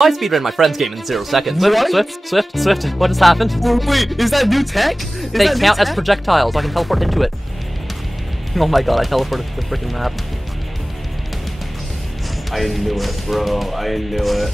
I speedrun my friend's game in zero seconds. What? Swift, Swift, Swift, Swift. What has happened? Wait, is that new tech? Is They count tech? count as projectiles. I can teleport into it. Oh my god, I teleported to the freaking map. I knew it, bro. I knew it.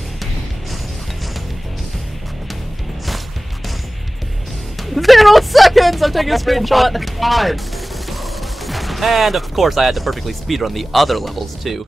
Zero seconds! I'm taking a screenshot! Oh my God. And of course, I had to perfectly speedrun the other levels too.